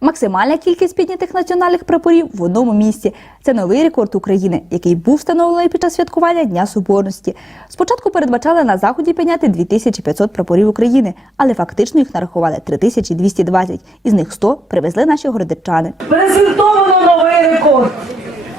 Максимальна кількість піднятих національних прапорів в одному місці. Це новий рекорд України, який був встановлений під час святкування Дня Соборності. Спочатку передбачали на заході підняти 2500 прапорів України, але фактично їх нарахували 3220. Із них 100 привезли наші городичани. Презентовано новий рекорд.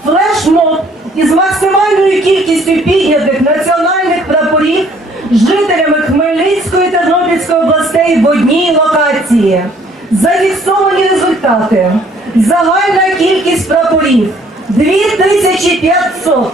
Флешмоб із максимальною кількістю піднятих національних прапорів жителями Хмельницької та Тернопільської областей в одній локації. Зафіксовані результати. Загальна кількість прапорів 2500.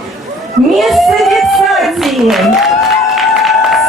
Місце фіксації.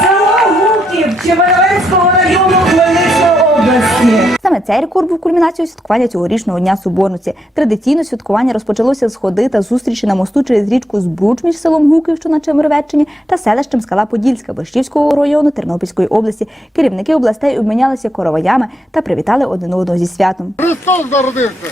Село Гуків Чемеровецького району Хмельницької області. Саме цей рекорд був кульмінацією святкування цьогорічного дня Соборності. Традиційно святкування розпочалося з ходи та зустрічі на мосту через річку Збруч між селом Гуків, що на Чемеровеччині, та селищем Скала Подільська Борщівського району Тернопільської області. Керівники областей обмінялися короваями та привітали один одного зі святом. Христос народився!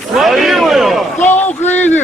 Слава Україні!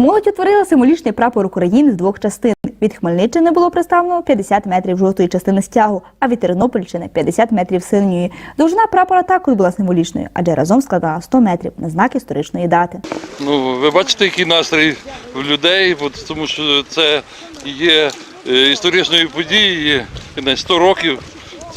Молодь утворила символічний прапор України з двох частин. Від Хмельниччини було представлено 50 метрів жовтої частини стягу, а від Тернопільщини 50 метрів синьої. Довжина прапора також була символічною, адже разом складала 100 метрів на знак історичної дати. Ну, ви бачите, який настрій в людей, тому що це є е, історичною подією на 100 років.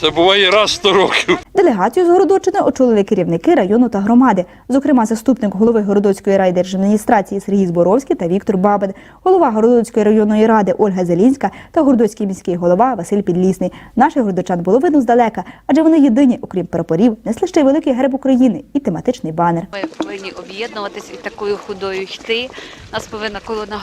Це буває раз в 100 років. Делегацію з Городочини очолили керівники району та громади, зокрема заступник голови Городоцької райдержадміністрації Сергій Зборовський та Віктор Бабин, голова Городоцької районної ради Ольга Зелінська та Городоцький міський голова Василь Підлісний. Наших городочан було видно здалека, адже вони єдині, окрім прапорів, несли ще й великий герб України і тематичний банер. Ми повинні об'єднуватись і такою ходою йти. Нас повинна колона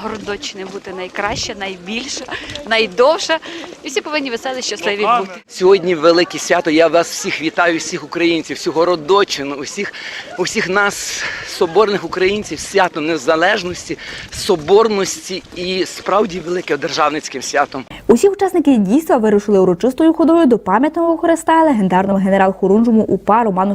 Городоччини бути найкраща, найбільша, найдовша. І всі повинні веселі, щасливі бути. Сьогодні велике свято. Я вас всіх вітаю, всіх українців, всю Городочину, усіх, усіх нас, соборних українців, свято незалежності, соборності і справді велике державницьким святом. Усі учасники дійства вирушили урочистою ходою до пам'ятного хреста легендарному генерал-хорунжому УПА Роману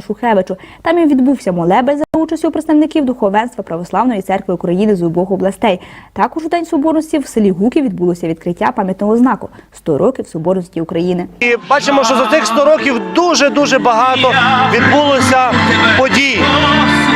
Шухевичу. Там і відбувся молебель за участю представників духовенства Православної церкви України з обох областей. Також у день соборності в селі Гуки відбулося відкриття пам'ятного знаку 100 років соборності України. І бачимо, що за цих 100 років дуже дуже багато відбулося подій,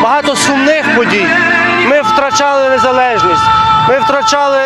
багато сумних подій. Ми втрачали незалежність, ми втрачали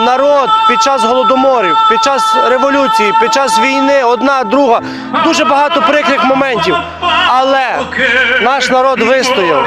народ під час голодоморів, під час революції, під час війни, одна, друга. Дуже багато прикрих моментів. Але наш народ вистояв.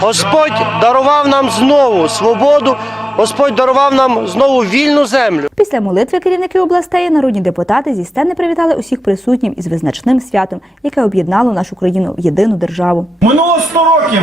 Господь дарував нам знову свободу, Господь дарував нам знову вільну землю. Після молитви керівники областей народні депутати зі сцени привітали усіх присутніх із визначним святом, яке об'єднало нашу країну в єдину державу. Минуло 100 років,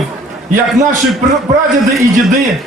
як наші пр- прадіди і діди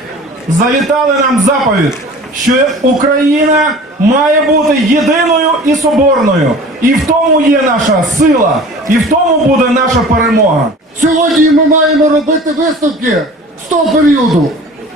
завітали нам заповідь, що Україна має бути єдиною і соборною. І в тому є наша сила, і в тому буде наша перемога. Сьогодні ми маємо робити висновки з того періоду.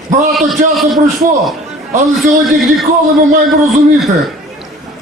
Багато часу пройшло, але сьогодні ніколи ми маємо розуміти,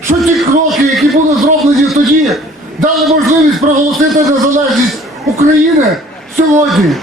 що ті кроки, які були зроблені тоді, дали можливість проголосити незалежність України сьогодні.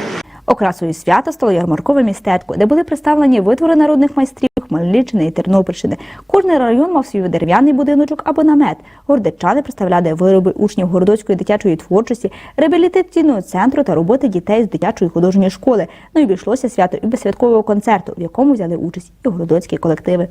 Окрасою свята стало ярмаркове містечко, де були представлені витвори народних майстрів Хмельниччини і Тернопільщини. Кожний район мав свій дерев'яний будиночок або намет. Гордичани представляли вироби учнів городоцької дитячої творчості, реабілітаційного центру та роботи дітей з дитячої художньої школи. Ну і обійшлося свято і без святкового концерту, в якому взяли участь і городоцькі колективи.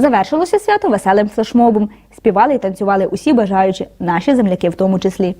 Завершилося свято веселим флешмобом. Співали і танцювали усі бажаючі, наші земляки в тому числі.